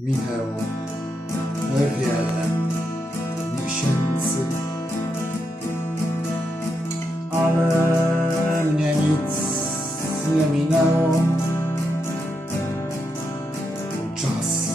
Minęło wiele miesięcy, ale mnie nic nie minęło. Czas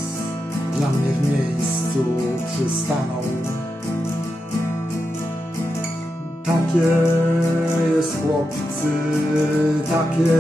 dla mnie w miejscu przystanął. Takie jest chłopcy, takie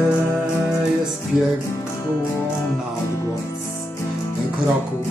jest piekło na odgłos kroków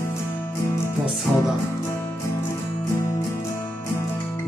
po schodach.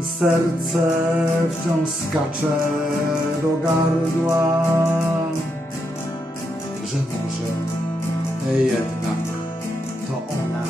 Serce wciąż skacze do gardła, że może jednak to ona.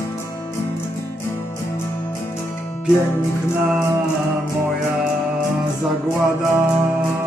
Piękna moja zagłada.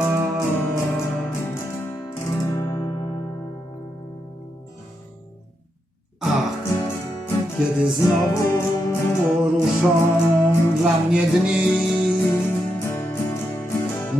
Kiedy znowu ruszą dla mnie dni,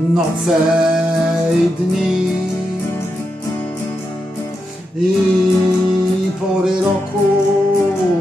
noce i dni. I pory roku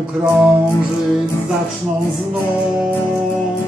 krążyć zaczną znów.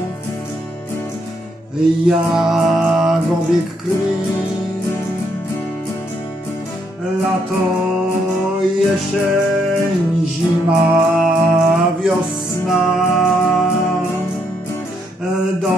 Jak obieg krwi lato, jesień, zima, wiosna. Do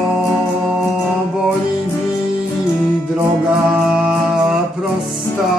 Boliwii droga prosta.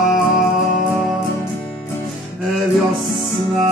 Wiosna,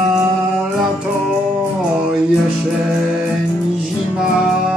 lato, jesień, zima.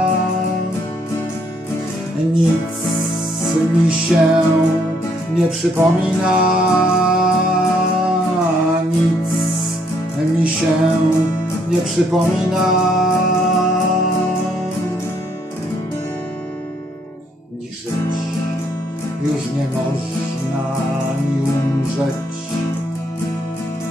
Nic mi się nie przypomina, mi się nie przypomina. Ni żyć już nie można, ni umrzeć.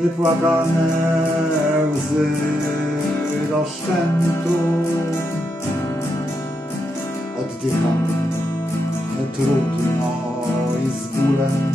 Wypłakane łzy rozszczętu oddycham trudno i z bólem.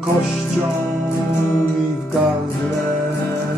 Kością mi w gardle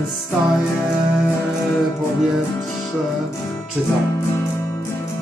staje powietrze. Czy tak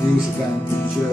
już będzie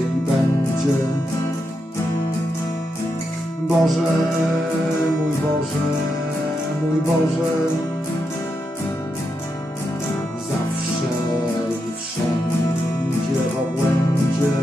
i będzie? Boże, mój Boże, mój Boże, zawsze i wszędzie w obłędzie.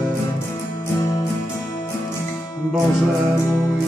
Boże mój,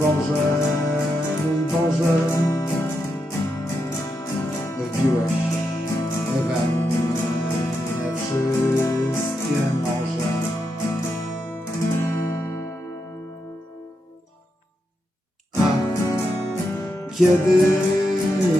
Boże, kiedy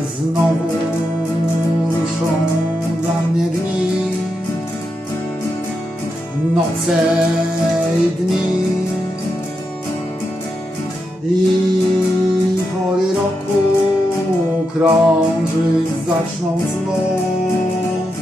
znowu ruszą dla mnie dni, noce i dni. I pory roku krążyć zaczną znów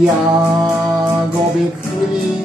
jak obieg krwi.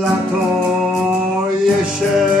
Lato, jesień,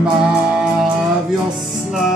zima, wiosna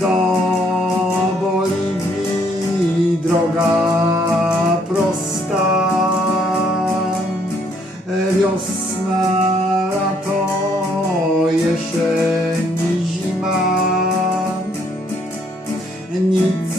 do Boliwii droga prosta. Wiosna, lato, jesień, zima. Nic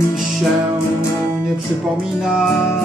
mi się nie przypomina,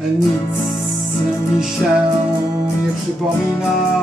nic mi się nie przypomina.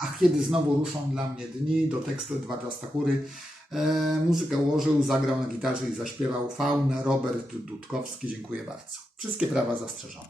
Ach, kiedy znowu ruszą dla mnie dni, do tekstu Edwarda Stachury. E, muzykę ułożył, zagrał na gitarze i zaśpiewał Faun Robert Dudkowski. Dziękuję bardzo. Wszystkie prawa zastrzeżone.